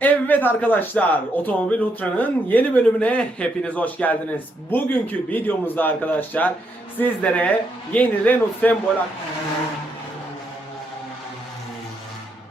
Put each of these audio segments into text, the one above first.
Evet arkadaşlar, Otomobil Ultra'nın yeni bölümüne hepiniz hoş geldiniz. Bugünkü videomuzda arkadaşlar sizlere yeni Renault Sembol...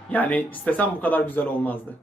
Yani istesem bu kadar güzel olmazdı.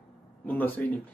Bunu da söyleyeyim.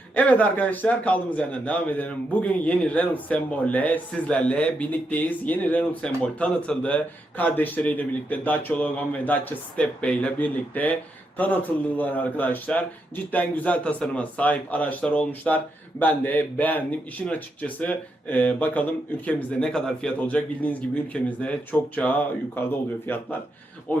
Evet arkadaşlar kaldığımız yerden devam edelim. Bugün yeni Renault Sembol'le sizlerle birlikteyiz. Yeni Renault Sembol tanıtıldı. Kardeşleriyle birlikte Dacia Logan ve Dacia Stepway ile birlikte tanıtıldılar arkadaşlar. Cidden güzel tasarıma sahip araçlar olmuşlar. Ben de beğendim. İşin açıkçası e, bakalım ülkemizde ne kadar fiyat olacak. Bildiğiniz gibi ülkemizde çokça yukarıda oluyor fiyatlar. O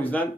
yüzden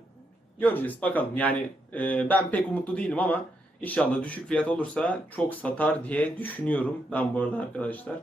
göreceğiz bakalım. Yani e, ben pek umutlu değilim ama inşallah düşük fiyat olursa çok satar diye düşünüyorum ben bu arada arkadaşlar.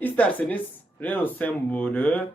İsterseniz Renault sembolü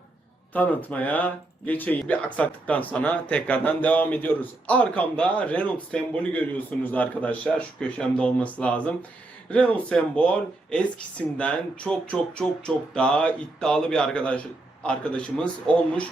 tanıtmaya geçeyim. Bir aksaklıktan sonra tekrardan devam ediyoruz. Arkamda Renault sembolü görüyorsunuz arkadaşlar. Şu köşemde olması lazım. Renault sembol eskisinden çok çok çok çok daha iddialı bir arkadaş arkadaşımız olmuş.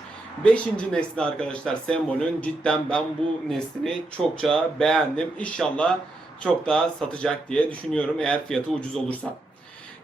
5. nesli arkadaşlar sembolün cidden ben bu neslini çokça beğendim. İnşallah çok daha satacak diye düşünüyorum eğer fiyatı ucuz olursa.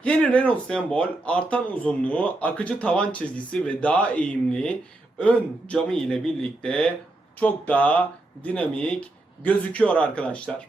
Yeni Renault Sembol artan uzunluğu, akıcı tavan çizgisi ve daha eğimli ön camı ile birlikte çok daha dinamik gözüküyor arkadaşlar.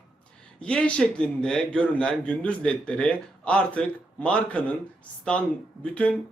Y şeklinde görünen gündüz ledleri artık markanın stand bütün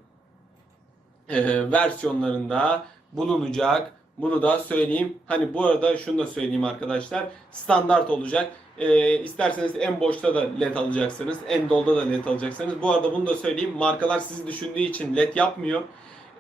e, versiyonlarında bulunacak. Bunu da söyleyeyim. Hani bu arada şunu da söyleyeyim arkadaşlar. Standart olacak. E, isterseniz en boşta da led alacaksınız. En dolda da led alacaksınız. Bu arada bunu da söyleyeyim. Markalar sizi düşündüğü için led yapmıyor.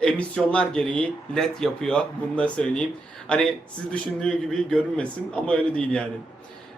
Emisyonlar gereği led yapıyor. Bunu da söyleyeyim. Hani sizi düşündüğü gibi görünmesin ama öyle değil yani.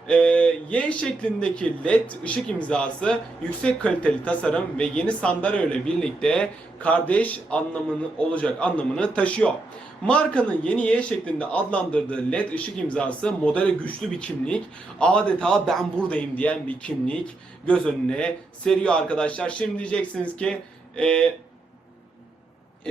Ee, Y şeklindeki LED ışık imzası yüksek kaliteli tasarım ve yeni sandalye ile birlikte kardeş anlamını olacak anlamını taşıyor. Markanın yeni Y şeklinde adlandırdığı LED ışık imzası modele güçlü bir kimlik, adeta ben buradayım diyen bir kimlik göz önüne seriyor arkadaşlar. Şimdi diyeceksiniz ki e, e,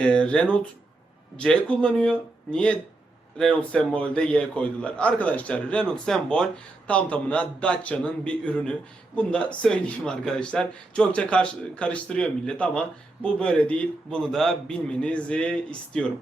Renault C kullanıyor. Niye Renault sembolde Y koydular. Arkadaşlar Renault sembol tam tamına Dacia'nın bir ürünü. Bunu da söyleyeyim arkadaşlar. Çokça karş- karıştırıyor millet ama bu böyle değil. Bunu da bilmenizi istiyorum.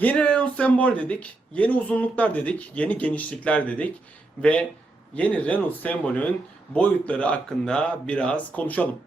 Yeni Renault sembol dedik. Yeni uzunluklar dedik. Yeni genişlikler dedik. Ve yeni Renault sembolün boyutları hakkında biraz konuşalım.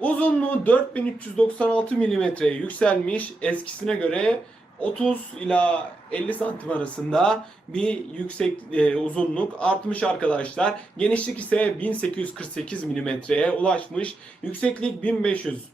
Uzunluğu 4396 mm'ye yükselmiş. Eskisine göre 30 ila 50 santim arasında bir yüksek e, uzunluk artmış arkadaşlar. Genişlik ise 1848 milimetreye ulaşmış. Yükseklik 1500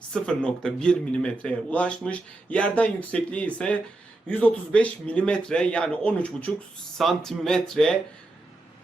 0.1 milimetreye ulaşmış. Yerden yüksekliği ise 135 milimetre yani 13,5 santimetre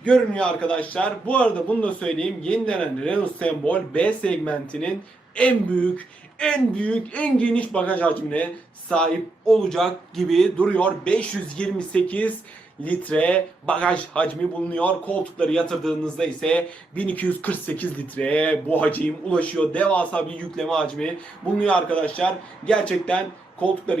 görünüyor arkadaşlar. Bu arada bunu da söyleyeyim. Yenilenen Renault Sembol B segmentinin en büyük, en büyük, en geniş bagaj hacmine sahip olacak gibi duruyor. 528 litre bagaj hacmi bulunuyor. Koltukları yatırdığınızda ise 1248 litreye bu hacim ulaşıyor. Devasa bir yükleme hacmi bulunuyor arkadaşlar. Gerçekten koltukları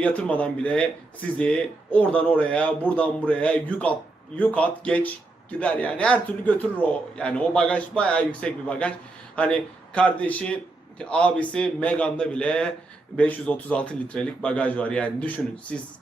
yatırmadan bile sizi oradan oraya, buradan buraya yük at, yük at geç gider yani her türlü götürür o. Yani o bagaj bayağı yüksek bir bagaj. Hani kardeşi abisi Megan'da bile 536 litrelik bagaj var yani düşünün siz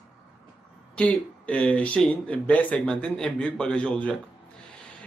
ki e, şeyin B segmentinin en büyük bagajı olacak.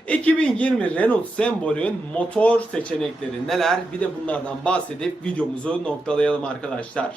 2020 Renault sembolün motor seçenekleri neler? Bir de bunlardan bahsedip videomuzu noktalayalım arkadaşlar.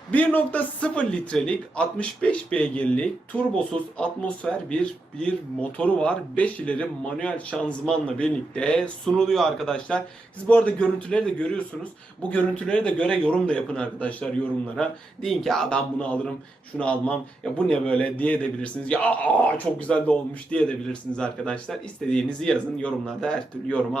1.0 litrelik 65 beygirlik turbosuz atmosfer bir bir motoru var. 5 ileri manuel şanzımanla birlikte sunuluyor arkadaşlar. Siz bu arada görüntüleri de görüyorsunuz. Bu görüntülere de göre yorum da yapın arkadaşlar yorumlara. Deyin ki ben bunu alırım, şunu almam. Ya bu ne böyle diye edebilirsiniz. Ya aa, çok güzel de olmuş diye edebilirsiniz arkadaşlar. İstediğinizi yazın yorumlarda her türlü yoruma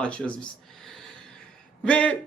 açığız biz. Ve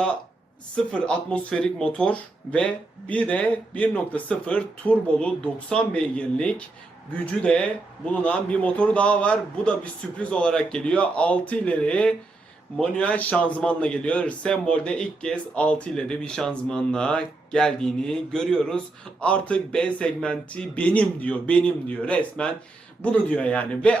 1.0 atmosferik motor ve bir de 1.0 turbolu 90 beygirlik gücü de bulunan bir motoru daha var. Bu da bir sürpriz olarak geliyor. 6 ileri manuel şanzımanla geliyor. Sembolde ilk kez 6 ileri bir şanzımanla geldiğini görüyoruz. Artık B segmenti benim diyor, benim diyor resmen. Bunu diyor yani ve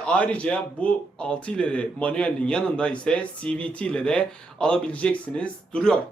ayrıca bu 6 ileri manuelin yanında ise CVT ile de alabileceksiniz duruyor.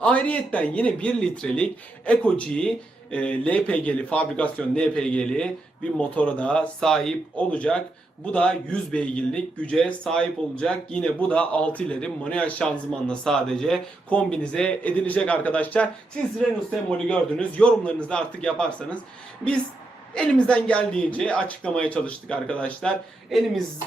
Ayrıyetten yine 1 litrelik Eco-G e, LPG'li, fabrikasyon LPG'li bir motora da sahip olacak. Bu da 100 beygirlik güce sahip olacak. Yine bu da 6 ileri manuel şanzımanla sadece kombinize edilecek arkadaşlar. Siz Renault sembolü gördünüz. Yorumlarınızı artık yaparsanız. Biz elimizden geldiğince açıklamaya çalıştık arkadaşlar. Elimiz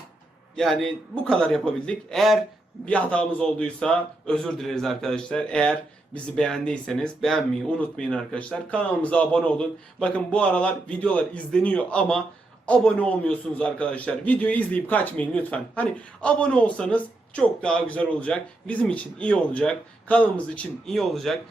yani bu kadar yapabildik. Eğer bir hatamız olduysa özür dileriz arkadaşlar. Eğer bizi beğendiyseniz beğenmeyi unutmayın arkadaşlar. Kanalımıza abone olun. Bakın bu aralar videolar izleniyor ama abone olmuyorsunuz arkadaşlar. Videoyu izleyip kaçmayın lütfen. Hani abone olsanız çok daha güzel olacak. Bizim için iyi olacak. Kanalımız için iyi olacak.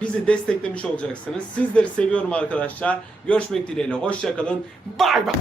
Bizi desteklemiş olacaksınız. Sizleri seviyorum arkadaşlar. Görüşmek dileğiyle. Hoşçakalın. Bay bay.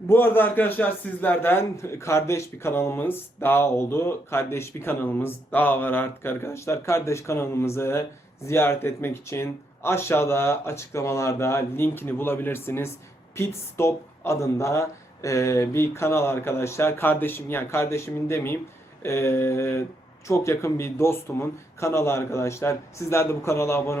Bu arada arkadaşlar sizlerden kardeş bir kanalımız daha oldu. Kardeş bir kanalımız daha var artık arkadaşlar. Kardeş kanalımızı ziyaret etmek için aşağıda açıklamalarda linkini bulabilirsiniz. Pit Stop adında e, bir kanal arkadaşlar. Kardeşim yani kardeşimin demeyeyim. e, çok yakın bir dostumun kanalı arkadaşlar. Sizler de bu kanala abone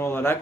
olarak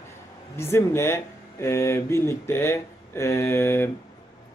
bizimle e, birlikte e,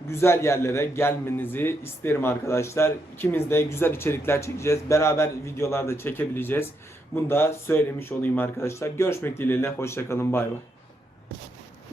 güzel yerlere gelmenizi isterim arkadaşlar. İkimiz de güzel içerikler çekeceğiz. Beraber videolar da çekebileceğiz. Bunu da söylemiş olayım arkadaşlar. Görüşmek dileğiyle. Hoşçakalın. Bay bay.